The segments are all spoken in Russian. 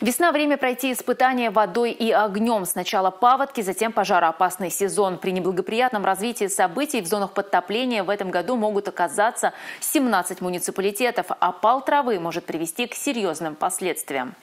Весна – время пройти испытания водой и огнем. Сначала паводки, затем пожароопасный сезон. При неблагоприятном развитии событий в зонах подтопления в этом году могут оказаться 17 муниципалитетов. а пал травы может привести к серьезным последствиям.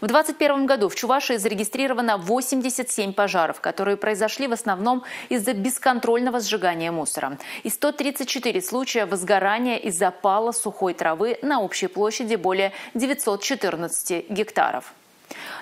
В 2021 году в Чувашии зарегистрировано 87 пожаров, которые произошли в основном из-за бесконтрольного сжигания мусора. И 134 случая возгорания из-за пала сухой травы на общей площади более 914 гектаров.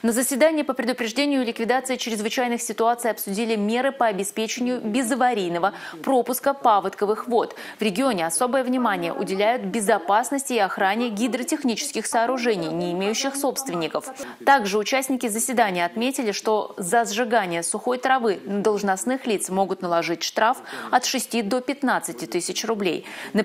На заседании по предупреждению ликвидации чрезвычайных ситуаций обсудили меры по обеспечению безаварийного пропуска паводковых вод. В регионе особое внимание уделяют безопасности и охране гидротехнических сооружений, не имеющих собственников. Также участники заседания отметили, что за сжигание сухой травы на должностных лиц могут наложить штраф от 6 до 15 тысяч рублей, на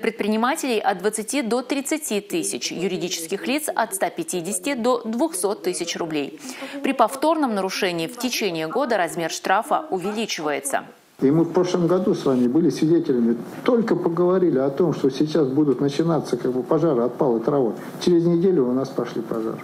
предпринимателей от 20 до 30 тысяч, юридических лиц от 150 до 200 тысяч рублей. При повторном нарушении в течение года размер штрафа увеличивается. И мы в прошлом году с вами были свидетелями, только поговорили о том, что сейчас будут начинаться как бы пожары от палой травы. Через неделю у нас пошли пожары.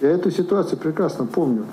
Я эту ситуацию прекрасно помню.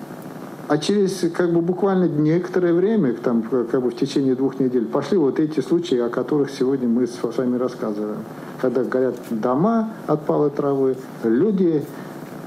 А через как бы буквально некоторое время, там, как бы в течение двух недель, пошли вот эти случаи, о которых сегодня мы с вами рассказываем. Когда горят дома от палой травы, люди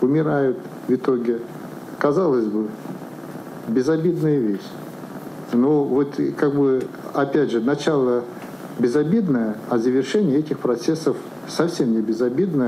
умирают в итоге. Казалось бы, безобидная вещь. Но вот как бы, опять же, начало безобидное, а завершение этих процессов совсем не безобидное.